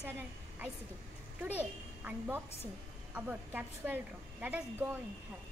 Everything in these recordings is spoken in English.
channel ICT. Today, unboxing about Capsule Draw. Let us go in here.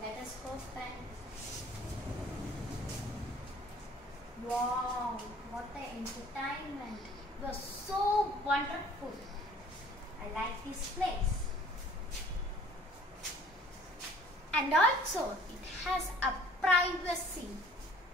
Let us open. Wow, what an entertainment! It was so wonderful. I like this place. And also, it has a privacy.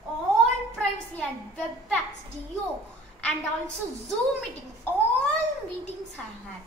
All privacy and WebEx, Duo, and also Zoom meeting. All meetings I had.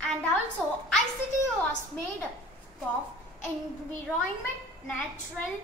And also, ICT was made up of environment, natural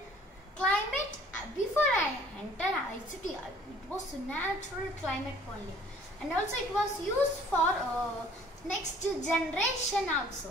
climate. Uh, Before I entered ICT, uh, it was natural climate only. And also, it was used for uh, next generation also.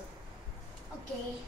Okay.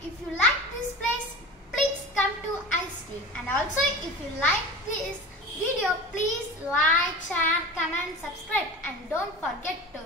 If you like this place, please come to ICT. And also, if you like this video, please like, share, comment, subscribe, and don't forget to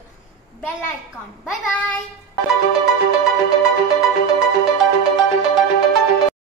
bell icon. Bye bye.